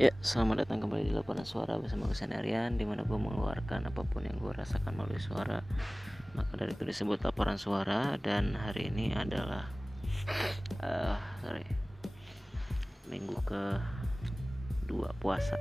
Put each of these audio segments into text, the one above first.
Ya, selamat datang kembali di laporan suara bersama gue Arian Di mana gue mengeluarkan apa pun yang gue rasakan melalui suara. Maka dari itu disebut laporan suara Dan hari ini adalah uh, Sorry Minggu ke dua puasa.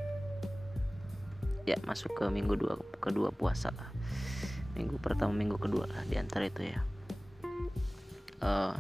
Ya, masuk ke minggu dua, kedua puasa. Minggu pertama, minggu kedua lah Di antara itu ya. Uh,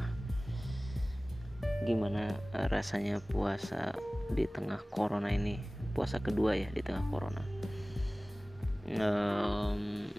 Gimana uh, rasanya puasa di tengah corona ini. Puasa kedua ya di tengah corona. Um,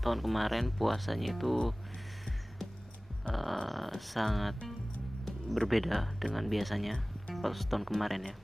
tahun kemarin puasanya itu uh, sangat berbeda dengan biasanya pas tahun kemarin ya.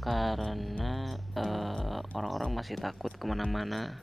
Karena uh, orang-orang masih takut ke mana-mana.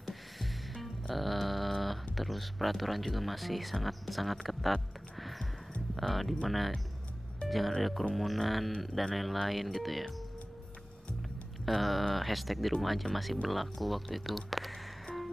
Uh, terus peraturan juga masih sangat sangat ketat. Uh, di mana jangan ada kerumunan dan lain-lain gitu ya. Uh, hashtag di rumah aja masih berlaku waktu itu.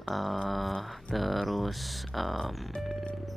Uh, terus um,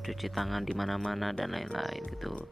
cuci tangan di mana-mana dan lain-lain gitu.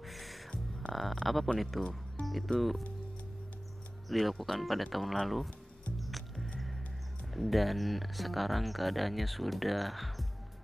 Uh, apa pun itu itu dilakukan pada tahun lalu. Dan sekarang keadaannya sudah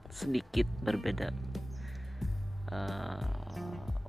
sedikit berbeda. Uh,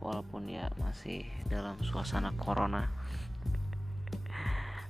walaupun ya masih dalam suasana corona.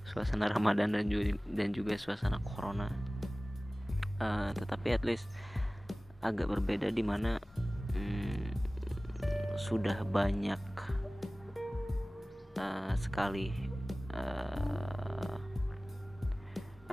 Suasana Ramadan dan juga dan juga suasana corona. Uh, tetapi at least agak berbeda di mana hmm, sudah banyak uh, sekali uh,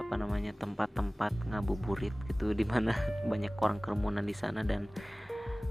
apa namanya tempat-tempat ngabuburit gitu di mana banyak orang kerumunan di sana dan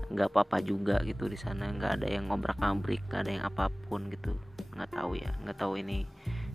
nggak apa-apa juga gitu di sana nggak ada yang ngobrak abrik nggak ada yang apa pun gitu. Nggak tahu ya nggak tahu ini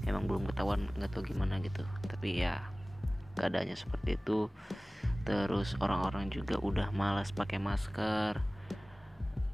emang belum ketahuan nggak tahu gimana gitu. Tapi ya keadaannya seperti itu. Terus orang-orang juga udah malas pakai masker.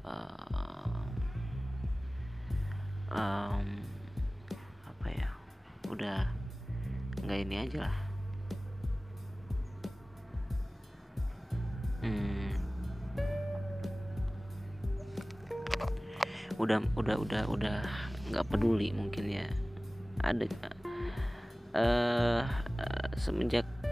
Um, um, apa ya udah nggak ini aja lah udah udah udah udah nggak peduli mungkin ya ada uh, semenjak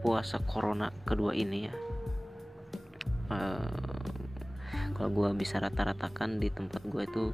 puasa corona kedua ini ya uh, kalau gue bisa rata-ratakan di tempat gue itu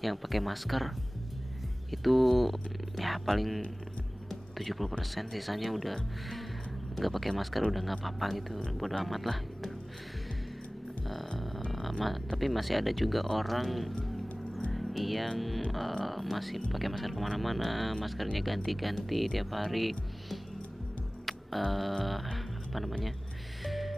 yang pakai masker itu ya paling 70% sisanya udah nggak pakai masker udah nggak apa-apa gitu bodo amat lah gitu. Uh, ma tapi masih ada juga orang yang uh, masih pakai masker ke mana-mana maskernya ganti-ganti tiap hari. Uh, apa namanya?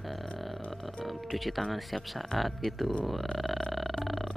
Uh, cuci tangan setiap saat gitu. Uh,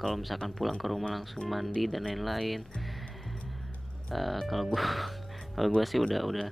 kalau misalkan pulang ke rumah langsung mandi dan lain-lain. Uh, kalau gue kalau gue sih udah udah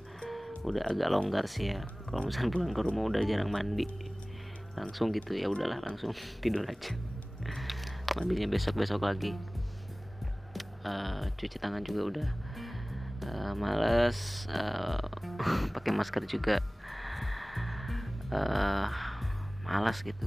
udah agak longgar sih ya. Kalau misalkan pulang ke rumah udah jarang mandi. Langsung gitu ya udahlah langsung tidur aja mandinya besok-besok lagi. Uh, cuci tangan juga udah. Uh, males uh, pakai masker juga. Uh, malas gitu.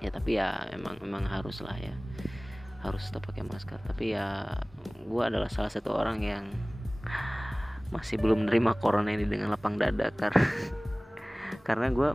Ya tapi ya emang emang harus lah ya. Harus tetap pakai masker. Tapi ya gue adalah salah satu orang yang masih belum menerima corona ini dengan lapang dada karena karena gue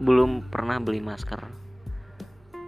belum pernah beli masker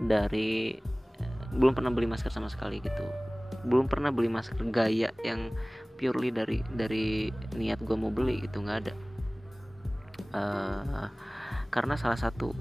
dari belum pernah beli masker sama sekali gitu. Belum pernah beli masker gaya yang purely dari dari niat gue mau beli gitu nggak ada. Uh, karena salah satu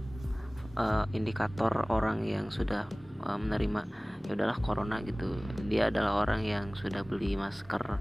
uh, indikator orang yang sudah uh, menerima ya udahlah corona gitu dia adalah orang yang sudah beli masker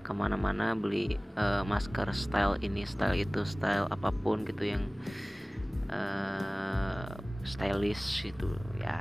ke mana-mana beli uh, masker style ini style itu style apa pun gitu yang stylish itu ya.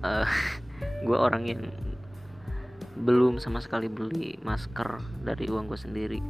Uh, eh, gue orang yang belum sama sekali beli masker dari uang gue sendiri.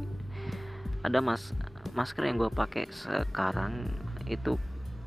Ada mas masker yang gue pakai sekarang itu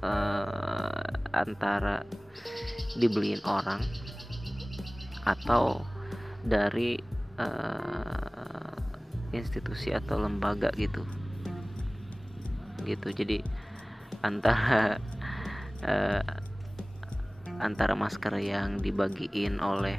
uh, antara dibeliin orang atau dari uh, institusi atau lembaga gitu gitu. Jadi antara uh, antara masker yang dibagiin oleh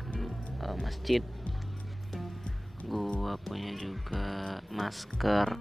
uh, masjid gua punya juga masker.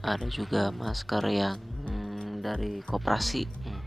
Ada juga masker yang hmm, dari koperasi. Hmm.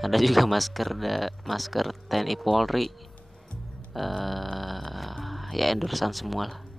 ada juga masker da masker TNI Polri. Uh, ya endorsan semua lah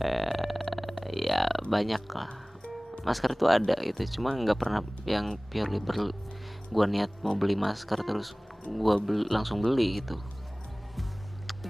uh, ya banyak lah. Masker itu ada gitu cuma nggak pernah yang purely ber gua niat mau beli masker terus gua langsung beli gitu.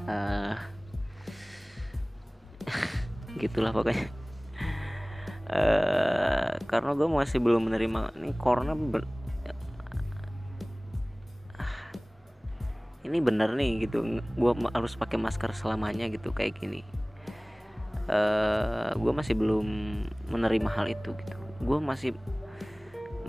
Uh, gitulah pokoknya. Uh, karena gue masih belum menerima ini corona ber, ini bener nih gitu. Gue harus pakai masker selamanya gitu kayak gini uh, gue masih belum menerima hal itu gitu. Gue masih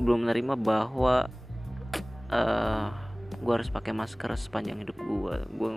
belum menerima bahwa uh, gue harus pakai masker sepanjang hidup gue gue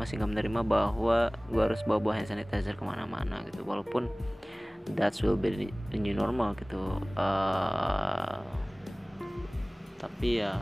masih nggak menerima bahwa gue harus bawa bawa hand sanitizer ke mana-mana gitu. Walaupun that will be the new normal gitu. Uh, tapi ya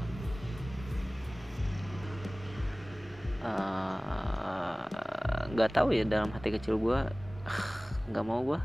nggak uh, tahu ya dalam hati kecil gue nggak mau gue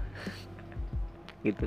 gitu.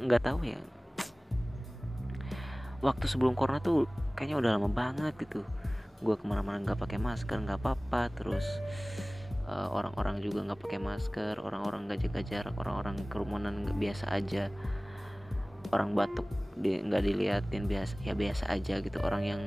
Nggak uh, tahu ya. Waktu sebelum corona tuh kayaknya udah lama banget gitu. Gue ke mana-mana nggak pakai masker nggak apa-apa. Terus uh, orang-orang juga nggak pakai masker orang-orang nggak jaga jarak orang-orang kerumunan nggak biasa aja. Orang batuk di nggak diliatin biasa ya biasa aja gitu. Orang yang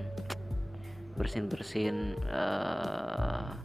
bersin bersin uh,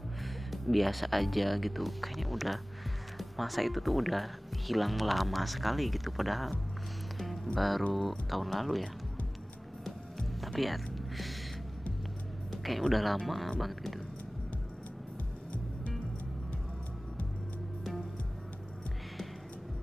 biasa aja gitu. Kayaknya udah masa itu tuh udah hilang lama sekali gitu. Padahal baru tahun lalu ya. Tapi ya kayak udah lama banget gitu.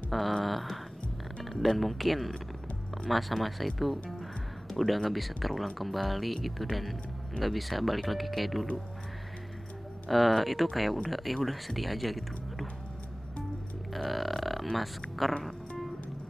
Uh, dan mungkin masa-masa itu udah nggak bisa terulang kembali gitu. Dan nggak bisa balik lagi kayak dulu. Uh, itu kayak udah ya udah sedih aja gitu. Aduh. Uh, masker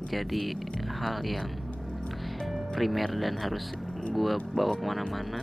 jadi hal yang primer dan harus gue bawa ke mana-mana.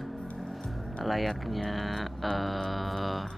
Layaknya uh,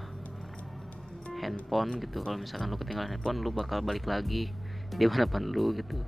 handphone gitu. Kalau misalkan lu ketinggalan handphone lu bakal balik lagi di mana pun lu gitu.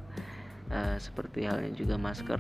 Uh, seperti halnya juga masker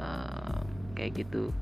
uh, kayak gitu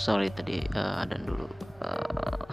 sorry tadi uh, adan dulu. Uh,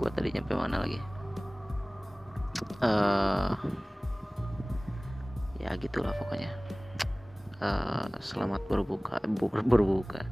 gua tadi nyampe mana lagi? Uh, ya gitulah pokoknya. Uh, selamat berbuka berbuka.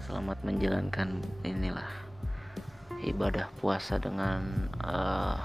Selamat menjalankan inilah ibadah puasa dengan uh,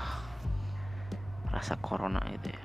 rasa corona itu ya.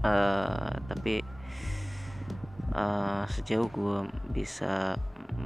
Uh, tapi uh, sejauh gue bisa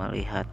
melihat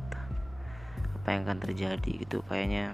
apa yang akan terjadi gitu. Kayaknya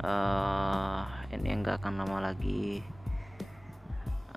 uh, ini enggak akan lama lagi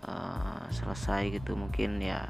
uh, selesai gitu mungkin ya.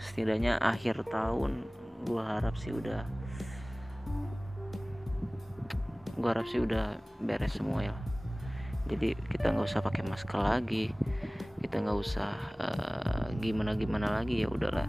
Setidaknya akhir tahun gua harap sih udah gua harap sih udah beres semua ya. Jadi kita nggak usah pakai masker lagi kita nggak usah uh, gimana gimana lagi ya udahlah.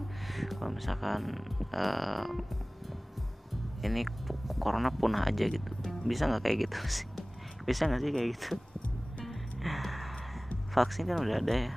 Kalau misalkan uh, ini corona punah aja gitu. Bisa nggak kayak gitu sih? Bisa nggak sih kayak gitu? Vaksin kan udah ada ya.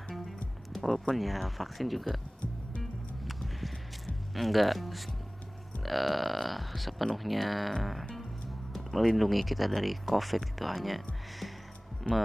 Walaupun ya vaksin juga nggak uh, sepenuhnya melindungi kita dari covid gitu. Hanya me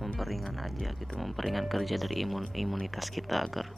memperingan aja gitu memperingan kerja dari imun imunitas kita agar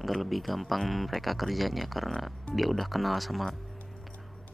agar lebih gampang mereka kerjanya karena dia udah kenal sama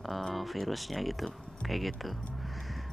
uh, virusnya gitu kayak gitu.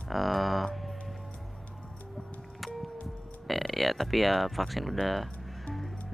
Uh, ya, ya tapi ya vaksin udah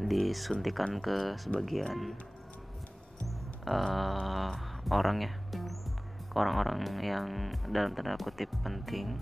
disuntikan ke sebagian uh, orang ya orang-orang yang dalam tanda kutip penting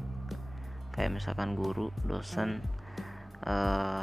kayak misalkan guru dosen uh,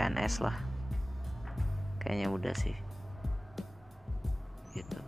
eh, NS lah. Kayaknya udah sih. Gitu.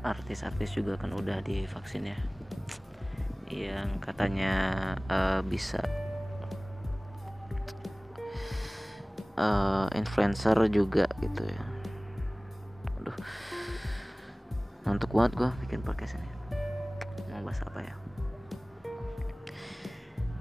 Artis-artis juga kan udah divaksin ya. Yang katanya uh, bisa uh, influencer juga gitu ya. Aduh. Ngantuk banget gue bikin podcast ini. Mau bahas apa ya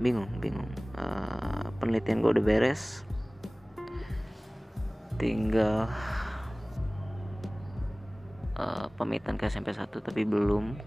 bingung bingung. Uh, penelitian gue udah beres. Tinggal uh, pamitan ke SMP 1 tapi belum.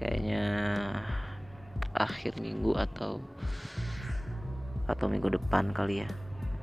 Kayaknya akhir minggu atau atau minggu depan kali ya.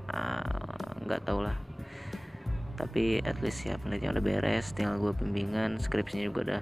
Ah, nggak uh, tau lah. Tapi at least ya penelitian udah beres tinggal gue bimbingan skripsinya juga udah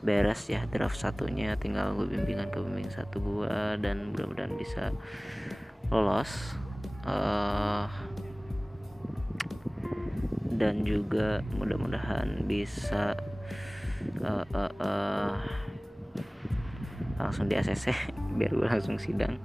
beres ya draft satunya tinggal gue bimbingan ke bimbing satu gua dan mudah-mudahan bisa lolos. Uh, dan juga mudah-mudahan bisa uh, uh, uh, langsung di ACC biar gue langsung sidang.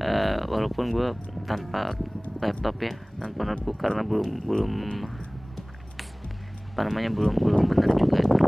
Uh, walaupun gue tanpa laptop ya tanpa notebook karena belum belum apa namanya belum belum benar juga itu.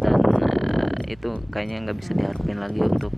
Dan uh, itu kayaknya nggak bisa diharapin lagi untuk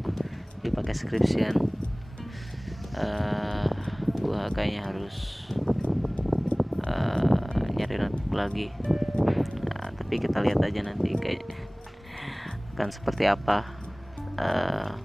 dipakai skripsian. Uh, gua kayaknya harus uh, nyari notebook lagi. Nah, tapi kita lihat aja nanti kayak akan seperti apa. Uh,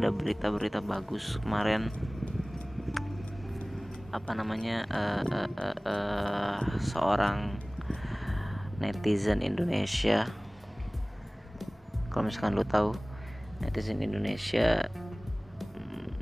ada berita-berita bagus kemarin. Apa namanya uh, uh, uh, uh, seorang netizen Indonesia. Kalau misalkan lo tahu netizen Indonesia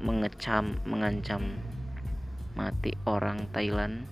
mengecam mengancam mati orang Thailand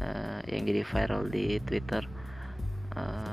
uh, yang jadi viral di Twitter uh,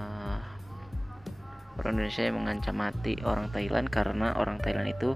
orang Indonesia yang mengancam mati orang Thailand karena orang Thailand itu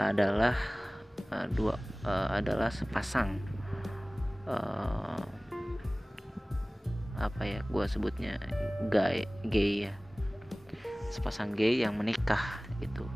adalah uh, dua uh, adalah sepasang uh, apa ya gue sebutnya gay gay ya. Sepasang gay yang menikah gitu.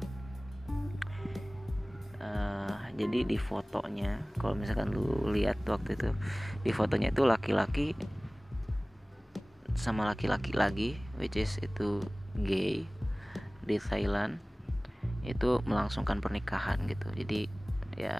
Uh, jadi di fotonya kalau misalkan lu lihat waktu itu di fotonya itu laki-laki sama laki-laki lagi which is itu gay di Thailand itu melangsungkan pernikahan gitu. Jadi ya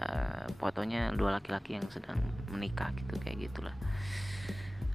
fotonya dua laki-laki yang sedang menikah gitu kayak gitulah.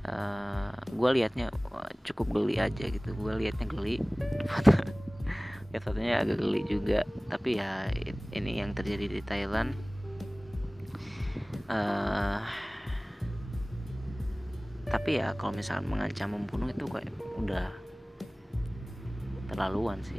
Uh, eh, gue liatnya cukup geli aja gitu. Gue liatnya geli ya fotonya agak geli juga. Tapi ya ini yang terjadi di Thailand. Uh, tapi ya kalau misalnya mengancam membunuh itu kayak udah terlaluan sih.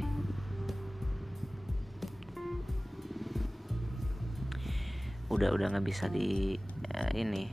Udah udah nggak bisa di uh, ini.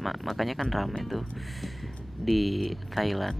Ma makanya kan ramai tuh di Thailand.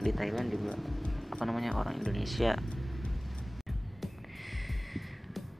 Di Thailand juga apa namanya orang Indonesia.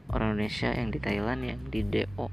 Orang Indonesia yang di Thailand yang di DO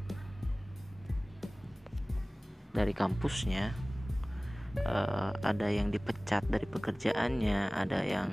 dari kampusnya uh, ada yang dipecat dari pekerjaannya ada yang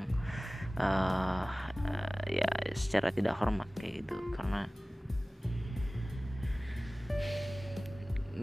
uh, uh, ya secara tidak hormat kayak gitu. Karena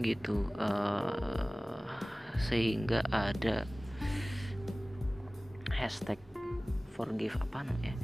gitu uh, sehingga ada hashtag forgive apa namanya?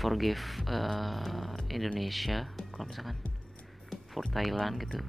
Forgive uh, Indonesia kalau misalkan for Thailand gitu.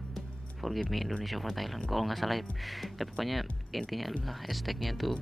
Forgive Me Indonesia for Thailand. Kalau nggak salah ya, ya pokoknya intinya adalah hashtagnya tuh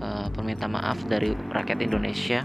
uh, perminta maaf dari rakyat Indonesia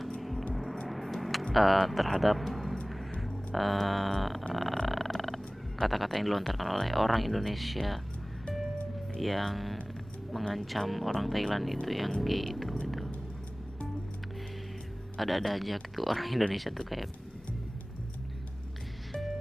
uh, terhadap kata-kata uh, yang dilontarkan oleh orang Indonesia yang mengancam orang Thailand itu yang gay itu gitu. Ada-ada aja gitu orang Indonesia tuh kayak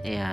ya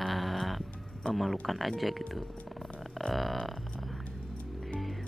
memalukan aja gitu. Uh,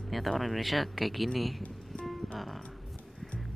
ternyata orang Indonesia kayak gini. Uh,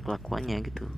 kelakuannya gitu.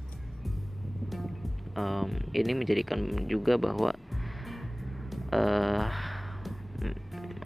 Um, ini menjadikan juga bahwa uh,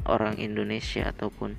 orang Indonesia ataupun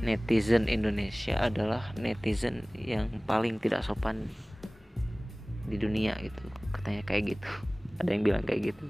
netizen Indonesia adalah netizen yang paling tidak sopan di dunia gitu. Katanya kayak gitu. Ada yang bilang kayak gitu.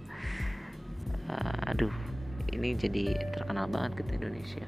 Uh, aduh ini jadi terkenal banget gitu Indonesia.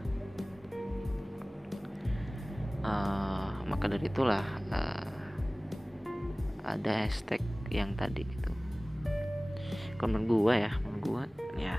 Uh, maka dari itulah uh, ada hashtag yang tadi gitu. Kalau gua ya menurut gua ya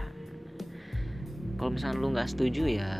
kalau misalnya lu nggak setuju ya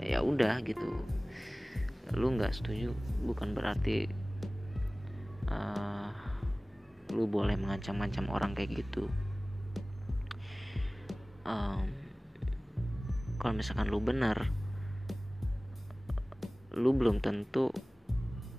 ya udah gitu. Lu nggak setuju bukan berarti uh, lu boleh mengancam-ancam orang kayak gitu. Um, kalau misalkan lu benar lu belum tentu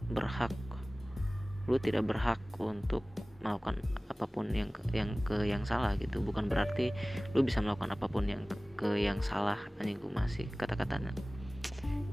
berhak lu tidak berhak untuk melakukan apa pun yang yang ke yang salah gitu. Bukan berarti lu bisa melakukan apa pun yang ke, yang salah anjing gue masih kata-katanya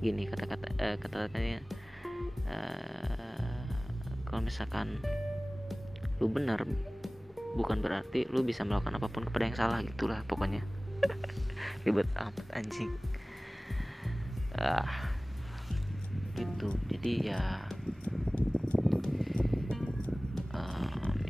gini kata-kata eh, kata-katanya eh, kalau misalkan lu benar bukan berarti lu bisa melakukan apa pun kepada yang salah gitulah pokoknya. Ribet amat anjing. Ah gitu. Jadi ya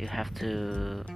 you have to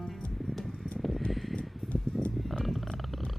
uh,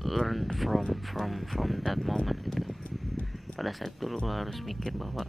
learn from from from that moment gitu. Pada saat itu lu harus mikir bahwa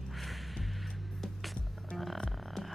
uh,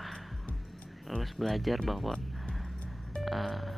harus belajar bahwa uh,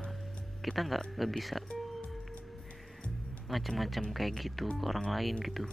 kita nggak nggak bisa macam-macam kayak gitu ke orang lain gitu.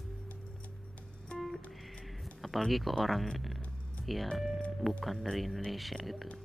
Apalagi ke orang yang bukan dari Indonesia gitu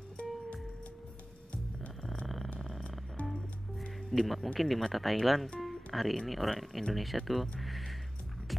di mungkin di mata Thailand hari ini orang Indonesia tuh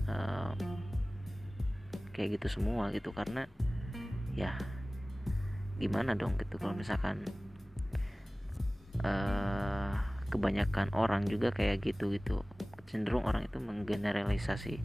uh, kayak gitu semua gitu. Karena ya gimana dong gitu kalau misalkan uh, kebanyakan orang juga kayak gitu gitu. Cenderung orang itu menggeneralisasi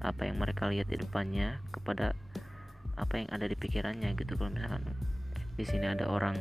apa yang mereka lihat di depannya kepada apa yang ada di pikirannya gitu. Kalau misalkan di sini ada orang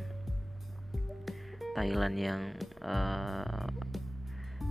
Thailand yang eh,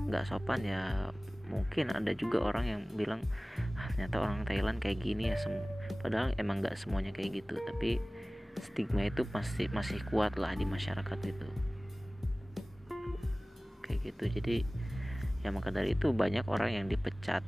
nggak uh, sopan ya mungkin ada juga orang yang bilang ah, ternyata orang Thailand kayak gini ya padahal emang nggak semuanya kayak gitu tapi stigma itu pasti masih kuat lah di masyarakat itu. Kayak gitu jadi ya maka dari itu banyak orang yang dipecat.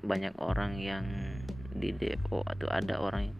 Banyak orang yang di DO atau ada orang yang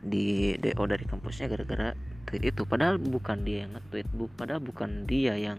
di DO dari kampusnya gara-gara tweet itu. Padahal bukan dia yang nge-tweet bu padahal bukan dia yang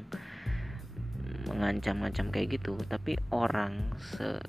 mengancam-ancam kayak gitu. Tapi orang se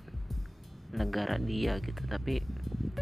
negara dia gitu. Tapi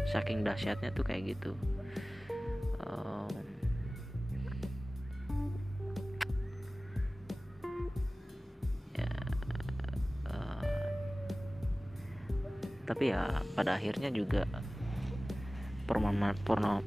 saking dahsyatnya tuh kayak gitu. Tapi ya pada akhirnya juga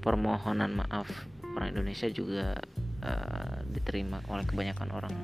permohonan maaf orang Indonesia juga uh, diterima oleh kebanyakan orang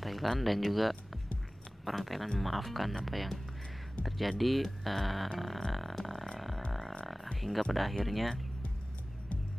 Thailand dan juga orang Thailand memaafkan apa yang terjadi uh, hingga pada akhirnya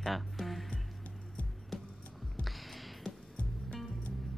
ya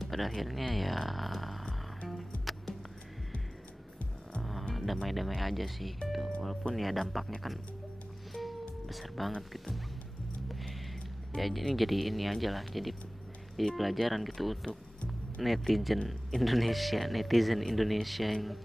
pada akhirnya ya damai-damai aja sih gitu. Walaupun ya dampaknya kan besar banget gitu ya ini jadi ini aja lah jadi jadi pelajaran gitu untuk netizen Indonesia netizen Indonesia yang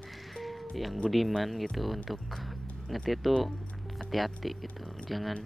yang budiman gitu untuk ngerti itu hati-hati gitu. Jangan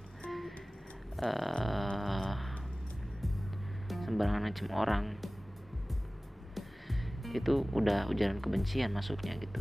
uh, sembarangan macam orang. Itu udah ujaran kebencian masuknya gitu.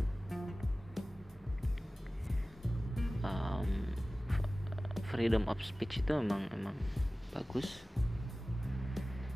Freedom of speech itu memang emang bagus.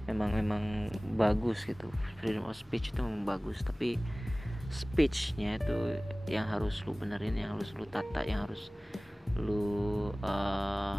Memang memang bagus gitu. Freedom of speech itu memang bagus tapi speechnya itu yang harus lu benerin yang harus lu tata yang harus lu uh,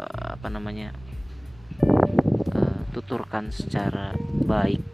uh, apa namanya uh, tuturkan secara baik.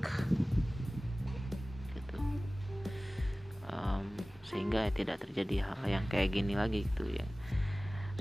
Sehingga tidak terjadi hal yang kayak gini lagi gitu ya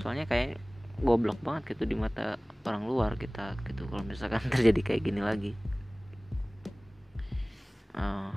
soalnya kayak goblok banget gitu di mata orang luar kita gitu kalau misalkan terjadi kayak gini lagi. Uh,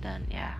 dan ya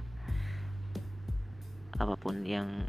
apa pun yang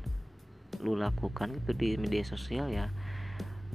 lu lakukan itu di media sosial ya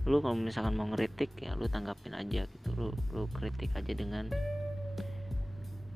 lu kalau misalkan mau ngeritik ya lu tanggapin aja gitu. Lu lu kritik aja dengan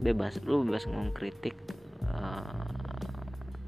bebas lu bebas ngomong kritik uh,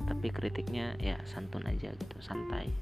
tapi kritiknya ya santun aja gitu santai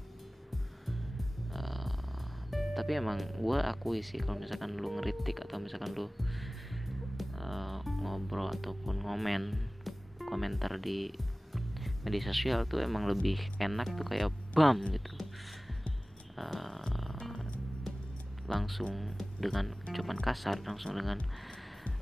tapi emang gue akui sih kalau misalkan lu ngeritik atau misalkan lu uh, ngobrol ataupun ngomen komentar di media sosial tuh emang lebih enak tuh kayak bam gitu. Uh, langsung dengan ucapan kasar langsung dengan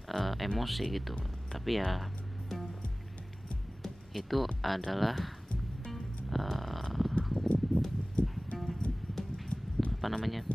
uh, emosi gitu. Tapi ya itu adalah uh, apa namanya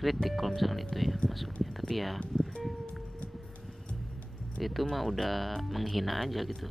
kritik kalau misalkan itu ya masuknya. Tapi ya itu mah udah menghina aja gitu.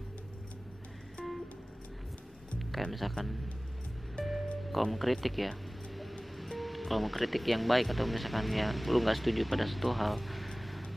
Kayak misalkan kalau mengkritik ya kalau mengkritik yang baik atau misalkan ya lu nggak setuju pada satu hal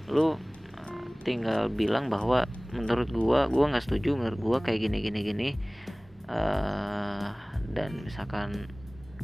lu eh, tinggal bilang bahwa menurut gua gua nggak setuju menurut gua kayak gini gini gini uh, dan misalkan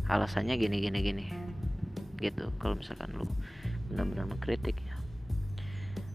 alasannya gini gini gini gitu kalau misalkan lu benar-benar mengkritik ya.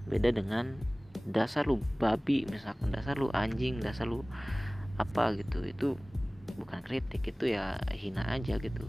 Beda dengan dasar lu babi misalkan dasar lu anjing dasar lu apa gitu itu bukan kritik itu ya hina aja gitu.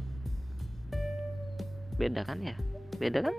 Beda kan ya? Beda kan?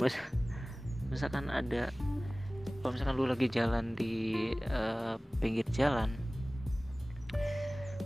Mis misalkan ada kalau misalkan lu lagi jalan di uh, pinggir jalan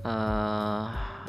uh,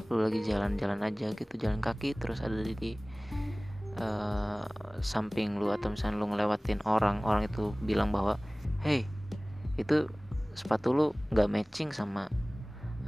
lu lagi jalan-jalan aja gitu jalan kaki terus ada di uh, samping lu atau misalnya lu ngelewatin orang orang itu bilang bahwa hey itu sepatu lu nggak matching sama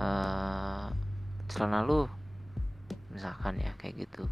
uh, celana lu misalkan ya kayak gitu.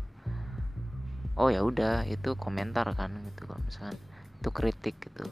Oh ya udah itu komentar kan gitu kalau misalkan itu kritik gitu.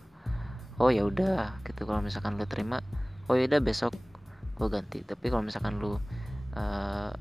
Oh ya udah gitu kalau misalkan lu terima oh ya udah besok gue ganti. Tapi kalau misalkan lu uh,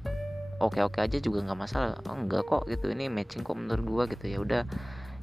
oke oke aja juga nggak masalah. Oh, enggak kok gitu ini matching kok menurut gua gitu ya udah.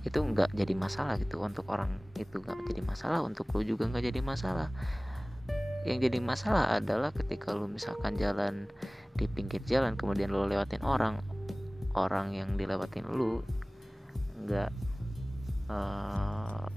Itu nggak jadi masalah gitu untuk orang itu nggak jadi masalah untuk lu juga nggak jadi masalah. Yang jadi masalah adalah ketika lu misalkan jalan di pinggir jalan kemudian lu lewatin orang orang yang dilewatin lu nggak uh,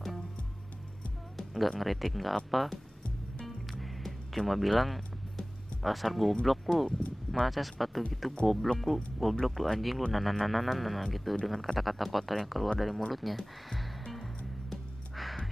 nggak ngeritik nggak apa cuma bilang dasar goblok lu masa sepatu gitu goblok lu goblok lu anjing lu nana nana nana gitu dengan kata-kata kotor yang keluar dari mulutnya.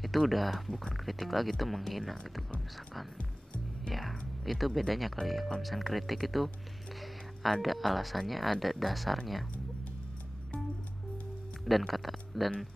Itu udah bukan kritik lagi itu menghina gitu kalau misalkan. Ya itu bedanya kali ya kalau misalnya kritik itu ada alasannya ada dasarnya. Dan kata dan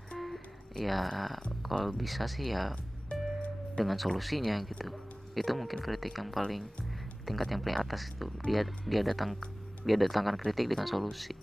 ya kalau bisa sih ya dengan solusinya gitu. Itu mungkin kritik yang paling tingkat yang paling atas itu. Dia dia datang dia datangkan kritik dengan solusi.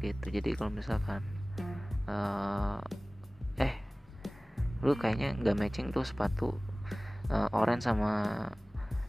Gitu. Jadi kalau misalkan uh, eh lu kayaknya nggak matching tuh sepatu uh, orange sama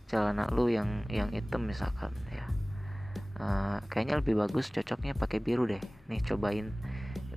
celana lu yang yang hitam misalkan ya. Uh, kayaknya lebih bagus cocoknya pakai biru deh. Nih cobain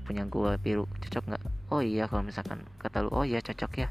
punya gua biru. Cocok nggak? Oh iya kalau misalkan kata lu oh iya cocok ya.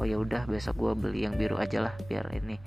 Oh ya udah besok gua beli yang biru aja lah biar ini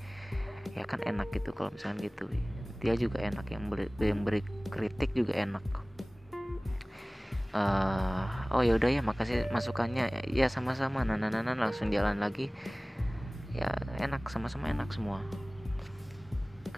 ya kan enak gitu kalau misalkan gitu. Dia juga enak yang beri, yang beri kritik juga enak. Uh, oh ya udah ya makasih masukannya. Ya sama-sama nana langsung jalan lagi. Ya enak sama-sama enak semua.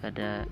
Gak ada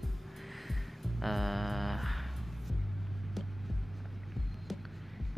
uh,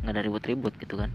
nggak ada ribut-ribut gitu kan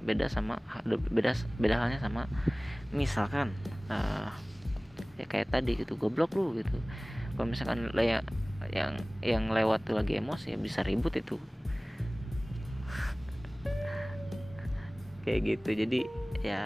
beda sama beda beda halnya sama misalkan uh, ya kayak tadi gitu goblok lu gitu. Kalau misalkan yang yang yang lewat tuh lagi emosi ya bisa ribut itu. Kayak gitu jadi ya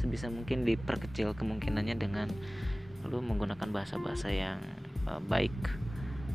sebisa mungkin diperkecil kemungkinannya dengan lu menggunakan bahasa-bahasa yang uh, baik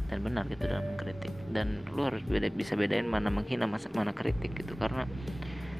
dan benar gitu dalam mengkritik. Dan lu harus beda bisa bedain mana menghina mana kritik gitu. Karena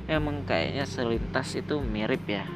emang kayaknya selintas itu mirip ya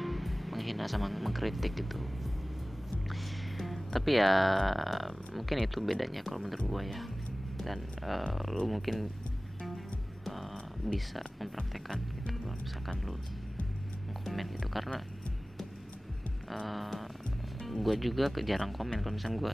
menghina sama mengkritik gitu. Tapi ya mungkin itu bedanya kalau menurut gue ya. Dan uh, lu mungkin uh, bisa mempraktekkan gitu kalau misalkan lu komen gitu. Karena uh, gue juga jarang komen kalau misalnya gue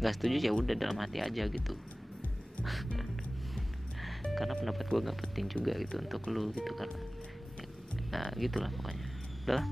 nggak setuju ya udah dalam hati aja gitu. Karena pendapat gue nggak penting juga gitu untuk lu gitu karena nah gitulah pokoknya. Udahlah.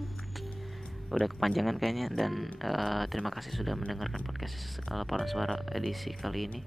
Udah kepanjangan kayaknya dan uh, terima kasih sudah mendengarkan podcast laporan suara edisi kali ini.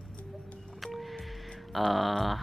Uh,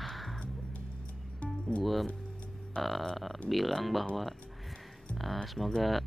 gue uh, bilang bahwa uh, semoga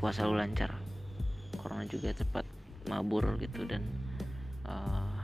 puasa lu lancar. Corona juga cepat mabur gitu dan uh,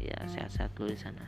ya sehat-sehat lu di sana.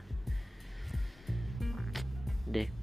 Deh